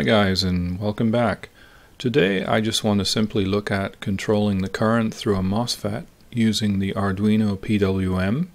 Hi guys and welcome back. Today I just want to simply look at controlling the current through a MOSFET using the Arduino PWM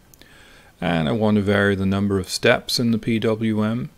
and I want to vary the number of steps in the PWM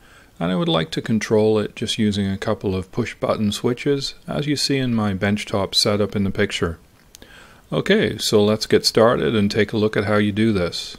and I would like to control it just using a couple of push button switches as you see in my benchtop setup in the picture. Okay, so let's get started and take a look at how you do this.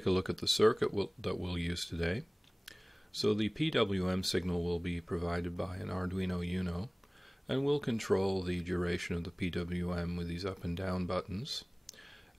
Take a look at the circuit we'll, that we'll use today. So the PWM signal will be provided by an Arduino Uno and we'll control the duration of the PWM with these up and down buttons.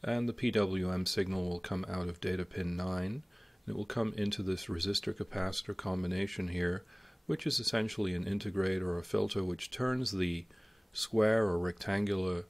And the PWM signal will come out of data pin 9 and it will come into this resistor capacitor combination here which is essentially an integrator or a filter which turns the square or rectangular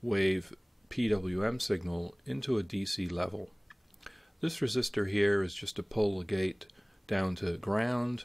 wave PWM signal into a DC level. This resistor here is just to pull the gate down to ground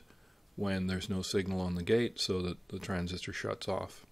when there's no signal on the gate so that the transistor shuts off.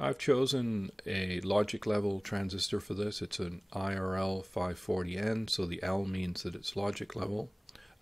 I've chosen a logic level transistor for this. It's an IRL 540N, so the L means that it's logic level.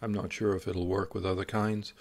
I'm not sure if it'll work with other kinds,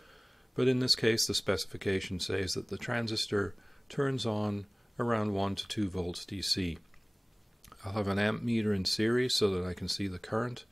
but in this case the specification says that the transistor turns on around 1 to 2 volts DC. I'll have an amp meter in series so that I can see the current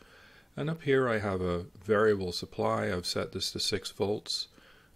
and up here I have a variable supply. I've set this to 6 volts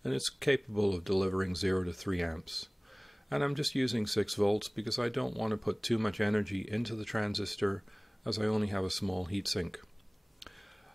and it's capable of delivering 0 to 3 amps. And I'm just using 6 volts because I don't want to put too much energy into the transistor as I only have a small heatsink.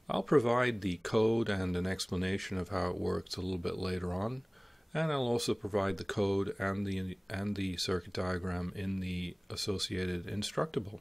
I'll provide the code and an explanation of how it works a little bit later on and I'll also provide the code and the and the circuit diagram in the associated instructable.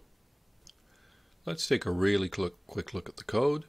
Let's take a really quick look at the code.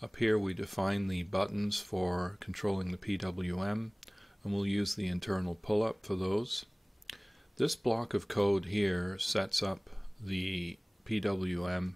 Up here we define the buttons for controlling the PWM and we'll use the internal pull-up for those. This block of code here sets up the PWM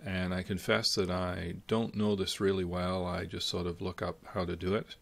and I confess that I don't know this really well. I just sort of look up how to do it.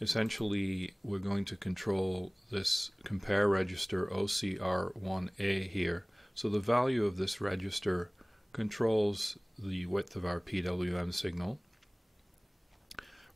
Essentially we're going to control this compare register OCR1A here. So the value of this register controls the width of our PWM signal.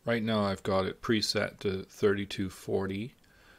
Right now I've got it preset to 3240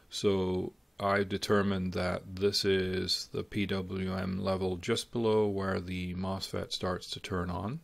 so I've determined that this is the PWM level just below where the MOSFET starts to turn on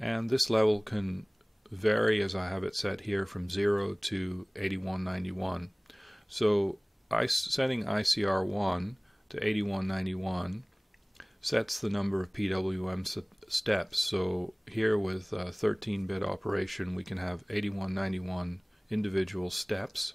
and this level can vary as I have it set here from 0 to 8191 so I setting ICR1 to 8191 sets the number of PWM steps. So here with 13-bit operation we can have 8191 individual steps.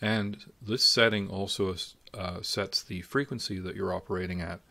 And this setting also uh, sets the frequency that you're operating at.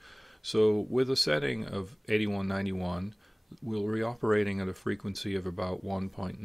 So with a setting of 8191 we'll be operating at a frequency of about 1.95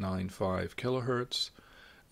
kilohertz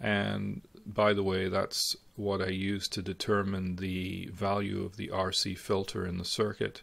and by the way, that's what I use to determine the value of the RC filter in the circuit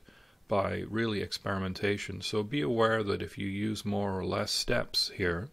by really experimentation. So be aware that if you use more or less steps here,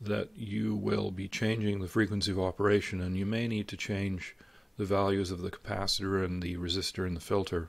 that you will be changing the frequency of operation and you may need to change the values of the capacitor and the resistor in the filter.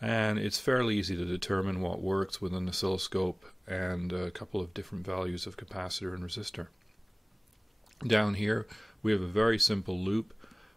And it's fairly easy to determine what works with an oscilloscope and a couple of different values of capacitor and resistor. Down here we have a very simple loop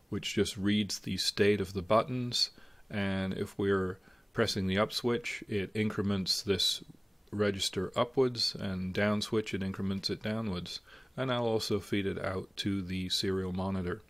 which just reads the state of the buttons and if we're pressing the up switch it increments this register upwards and down switch it increments it downwards and I'll also feed it out to the serial monitor.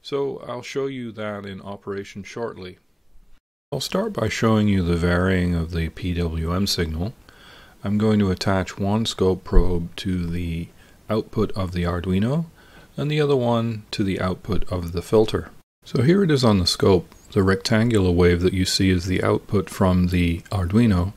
So I'll show you that in operation shortly. I'll start by showing you the varying of the PWM signal. I'm going to attach one scope probe to the output of the Arduino and the other one to the output of the filter. So here it is on the scope. The rectangular wave that you see is the output from the Arduino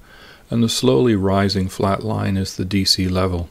and the slowly rising flat line is the DC level.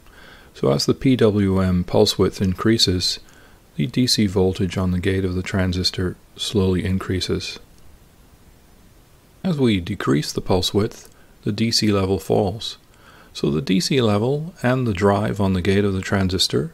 So as the PWM pulse width increases, the DC voltage on the gate of the transistor slowly increases. As we decrease the pulse width, the DC level falls. So the DC level and the drive on the gate of the transistor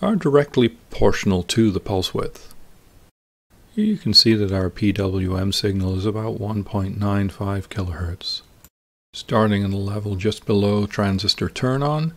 are directly proportional to the pulse width. Here you can see that our PWM signal is about 1.95 kHz. Starting in the level just below transistor turn on,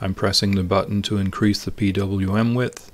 I'm pressing the button to increase the PWM width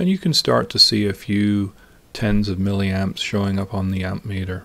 and you can start to see a few tens of milliamps showing up on the amp meter.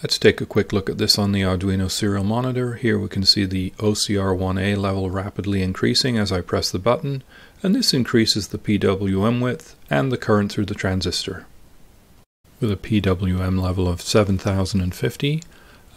Let's take a quick look at this on the Arduino serial monitor. Here we can see the OCR1A level rapidly increasing as I press the button, and this increases the PWM width and the current through the transistor. With a PWM level of 7050,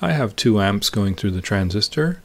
I have 2 amps going through the transistor,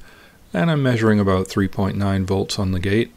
and I'm measuring about 3.9 volts on the gate,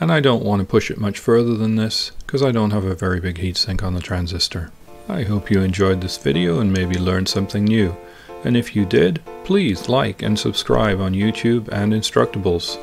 and I don't want to push it much further than this because I don't have a very big heatsink on the transistor. I hope you enjoyed this video and maybe learned something new. And if you did, please like and subscribe on YouTube and Instructables.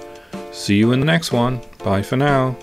See you in the next one. Bye for now.